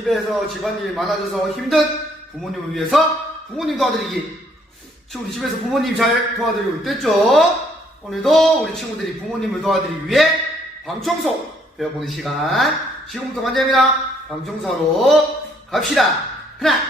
집에서 집안일이 많아져서 힘든 부모님을 위해서 부모님 도와드리기. 친구들 집에서 부모님 잘 도와드리고 있겠죠? 오늘도 우리 친구들이 부모님을 도와드리기 위해 방청소 배워보는 시간. 지금부터 관장입니다. 방청소로 갑시다. 하나,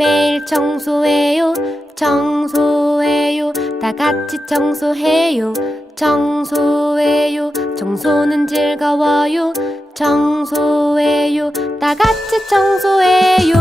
매일 청소해요 청소해요. 다 같이 청소해요 청소해요. 청소는 즐거워요 청소해요. 다 같이 청소해요.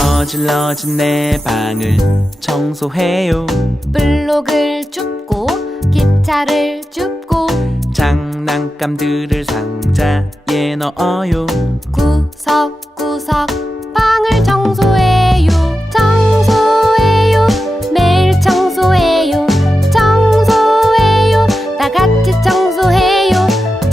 어질러진 내 방을 청소해요. 블록을 줍고 기차를 줍고 장난감들을 상자에 넣어요. 구석구석 방을 청소해요. 청소해요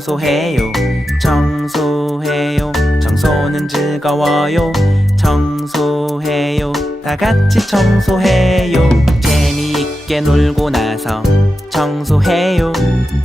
청소해요. 청소해요. 청소는 즐거워요. 청소해요. 다 같이 청소해요. 재미있게 놀고 나서 청소해요.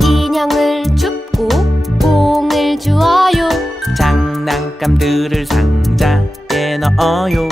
인형을 줍고 공을 주어요. 장난감들을 상자에 넣어요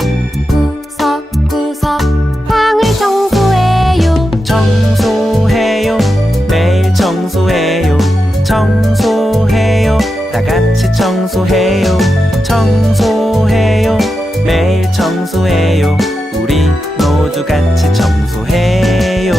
청소해요. 청소해요. 매일 청소해요. 우리 모두 같이 청소해요.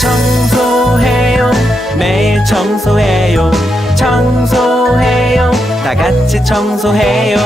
청소해요. 매일 청소해요. 청소해요. 다 같이 청소해요.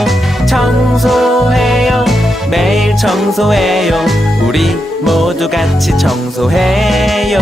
청소해요. 매일 청소해요. 우리 모두 같이 청소해요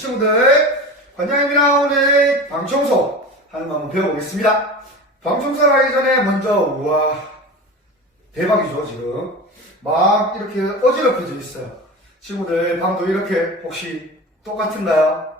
친구들, 관장님이랑 오늘 방청소 하는 거 한번 배워보겠습니다. 방청소를 하기 전에 먼저, 우와, 대박이죠, 지금. 막 이렇게 어지럽혀져 있어요. 친구들, 방도 이렇게 혹시 똑같은가요?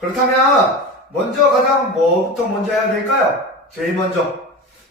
그렇다면, 먼저 가장 뭐부터 먼저 해야 될까요? 제일 먼저.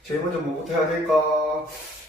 제일 먼저 뭐부터 해야 될까?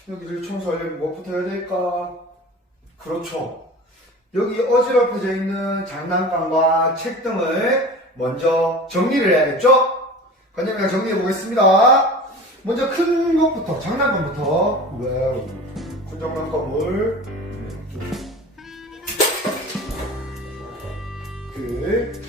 여기를 청소하려면 뭐부터 해야 될까? 그렇죠. 여기 어지럽혀져 있는 장난감과 책 등을 먼저 정리를 해야겠죠? 관장님과 정리해 보겠습니다. 먼저 큰 것부터, 장난감부터. 와우. 큰 장난감을. 이렇게. 자,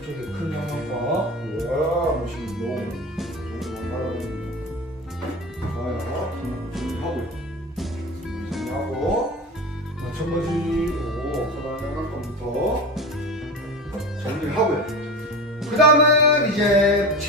이쪽에 큰 장난감. 와,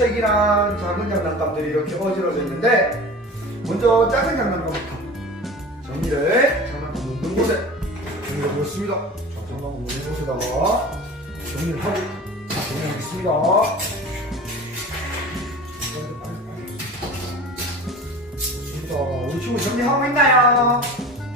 책이랑 작은 장난감들이 이렇게 어지러져 있는데 먼저 작은 장난감부터 정리를 장난감 놓는 곳에 정리해 보겠습니다. 자 장난감 놓는 곳에다가 정리를 하고 정리하겠습니다. 좋습니다. 우리 친구 정리하고 있나요?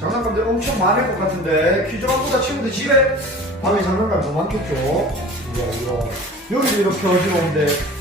장난감들 엄청 많을 것 같은데 기존보다 친구들 집에 방에 장난감 더 많겠죠? 이야 이야 여기도 이렇게 어지러운데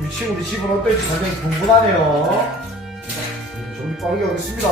우리 친구들 집은 어떨지 굉장히 궁금하네요. 네, 정리 빠르게 하겠습니다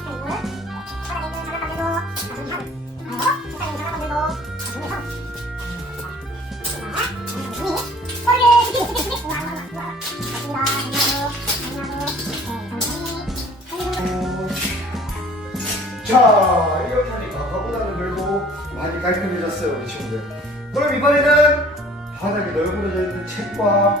널브러져 있는 책과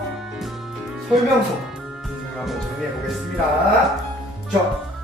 설명서 등을 한번 정리해 보겠습니다 자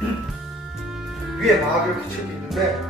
위에 막 이렇게 책이 있는데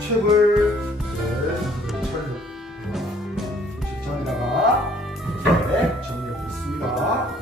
책을 네, 책 직장에다가 이렇게 정리해 보겠습니다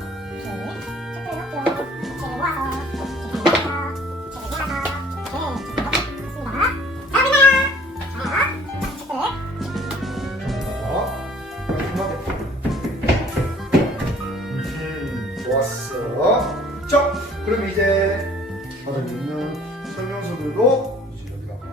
있는 설명서들도 이제 여기다가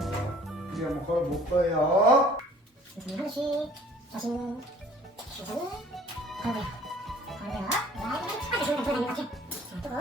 한번 걸어볼 거예요. 한 번씩 조심 천천히 걸고요 걸고요 와 이거 아주 좋은 건 아닌 것 같아 뜨고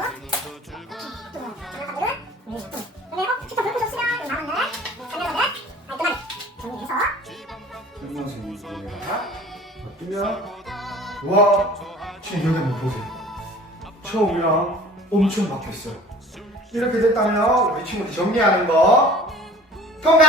뜨고 장난감들은 우리 좀 그리고 슈퍼 불빛 없으면 나오는 장난감들 깔끔하게 정리해서 설명서 여기다가 뜨면 와 지금 여기 한번 보세요. 처음이랑 엄청 바뀌었어요. 이렇게 됐다면 우리 친구들 정리하는 거 통과!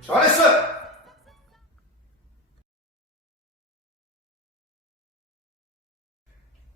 잘했어!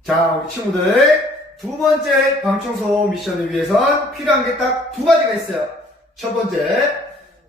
자, 우리 친구들 두 번째 방청소 미션을 위해선 필요한 게 딱 두 가지가 있어요. 첫 번째,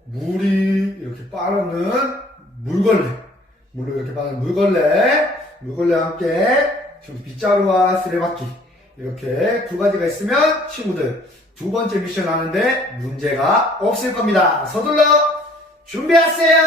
물이 이렇게 빠르는 물걸레. 물을 이렇게 빠르는 물걸레. 물걸레와 함께 지금 빗자루와 쓰레받기. 이렇게 두 가지가 있으면 친구들 두 번째 미션 하는데 문제가 없을 겁니다. 서둘러 준비하세요!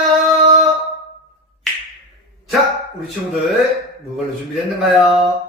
자, 우리 친구들 물걸레 준비됐는가요?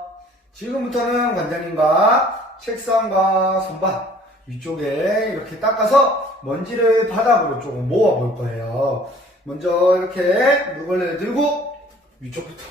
지금부터는 관장님과 책상과 선반 위쪽에 이렇게 닦아서 먼지를 바닥으로 조금 모아 볼 거예요. 먼저 이렇게 물걸레를 들고 위쪽부터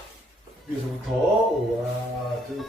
위에서부터 우와 들고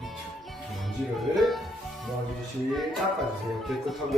위쪽 먼지를 모아주듯이 닦아주세요. 깨끗하게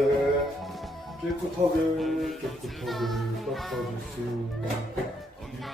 깨끗하게 깨끗하게 닦아주세요.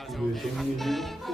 입구에 정리를 있고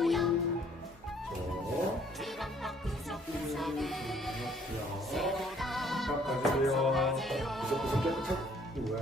닦아주세요. 구석구석 깨끗하게. 우와,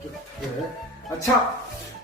깨끗하게. 아, 참!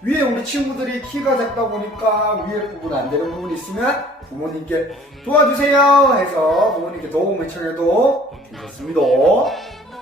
위에 우리 친구들이 키가 작다 보니까 위에 부분 안 되는 부분이 있으면 부모님께 도와주세요! 해서 부모님께 도움을 청해도 괜찮습니다.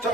자,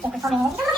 지금 자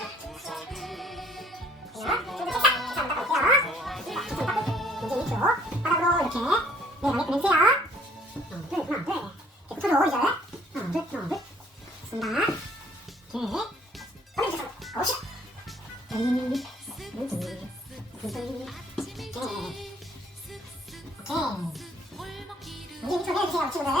친구들.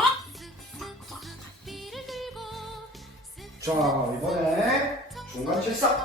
자, 이번에 중간 책상.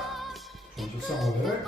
중간 책상을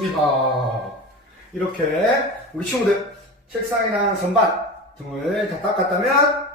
좋습니다. 이렇게 우리 친구들 책상이랑 선반 등을 다 닦았다면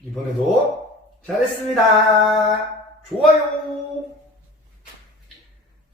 이번에도 잘했습니다. 좋아요.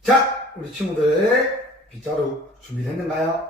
자, 우리 친구들 빗자루 준비됐는가요?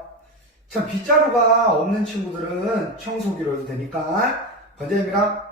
참 빗자루가 없는 친구들은 청소기로 해도 되니까 관장님이랑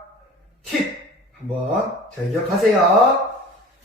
팁 한번 잘 기억하세요.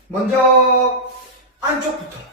먼저 안쪽부터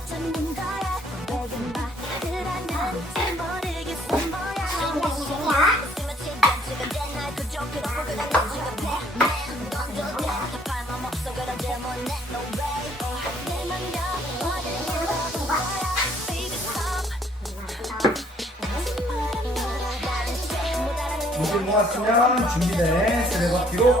모았으면 준비된 쓰레받기로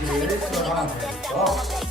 문제를 쓸어가면 되겠죠.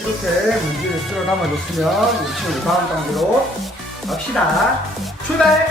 이렇게 문제를 담아줬으면 우리 친구들 다음 단계로 갑시다. 출발!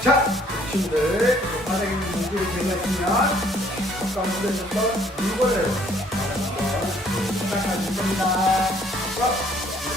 자, 친구들 바닥에 있는 문제를 제거했으면 아까 문제였던 이거를 시작하실 겁니다. 자,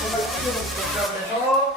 정말 쉬운 시작을 해서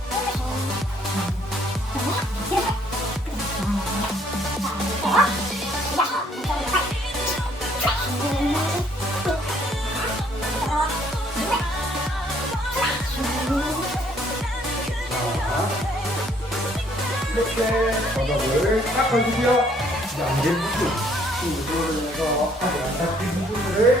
아직 안 잡힌 부분들을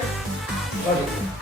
가져옵니다.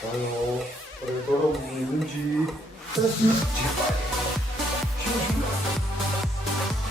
과연 그래 부분이 있는지 찾았으면 제발.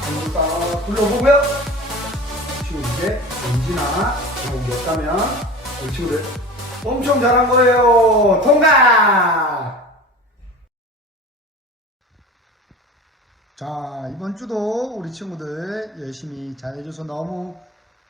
한번 딱 둘러보고요. 지금 이제 먼지나 그런 게 없다면 우리 친구들 엄청 잘한 거예요. 통과! 자, 이번 주도 우리 친구들 열심히 잘해줘서 너무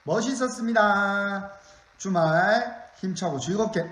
멋있었습니다. 주말 힘차고 즐겁게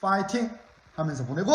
파이팅 하면서 보내고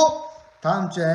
다음 주에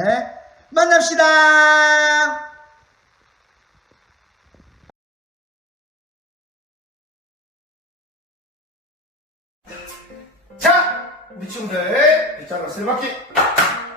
만납시다! 자, 우리 친구들 빗자루 쓸바퀴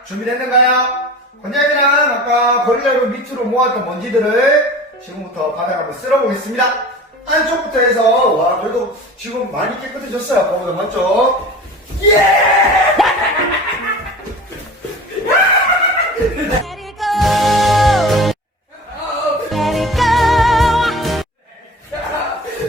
준비됐는가요? 권장이랑 아까 거리자루 밑으로 모았던 먼지들을 지금부터 바닥에 한번 쓸어보겠습니다. 안쪽부터 해서 와 그래도 지금 많이 깨끗해졌어요. 아까보다 맞죠?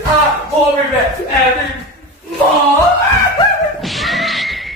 아 몸을 왜 애들 뭐?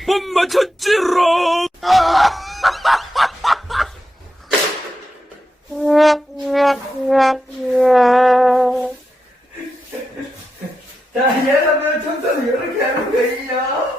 못 맞췄지롱 자, 여러분 청소는 이렇게 하는 거예요.